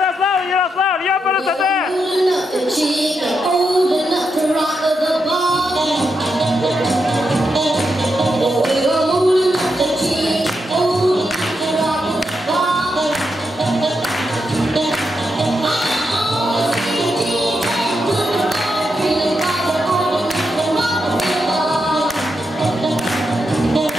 Ярослав, Ярослав, я перед тебе!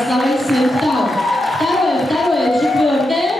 образовались там. Второе, второе, четвертое,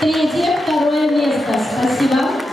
третье, второе место. Спасибо.